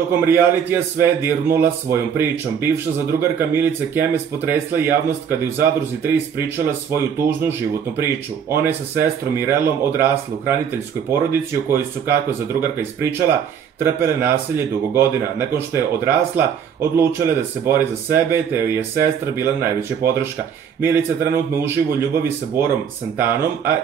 Tokom realitija sve dirnula svojom pričom. Bivša zadrugarka Milica Kemes potresla javnost kada je u Zadruzi 3 ispričala svoju tužnu životnu priču. Ona je sa sestrom Mirelom odrasla u hraniteljskoj porodici u kojoj su, kako zadrugarka ispričala, trpele nasilje dugo godina. Nakon što je odrasla, odlučila da se bori za sebe, te joj je sestra bila najveća podrška. Milica trenutno uživa u ljubavi sa Borom Santanom, a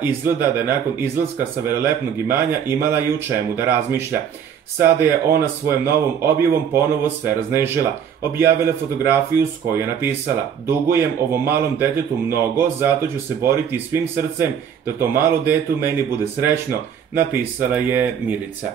izgleda da je nakon izlaska sa velelepnog imanja imala i u čemu da razmišlja. Sada je ona svojom novom objavom ponovo sve raznežila. Objavila fotografiju s kojoj je napisala Dugujem ovom malom detetu mnogo, zato ću se boriti svim srcem da to malo detu meni bude srećno, napisala je Milica.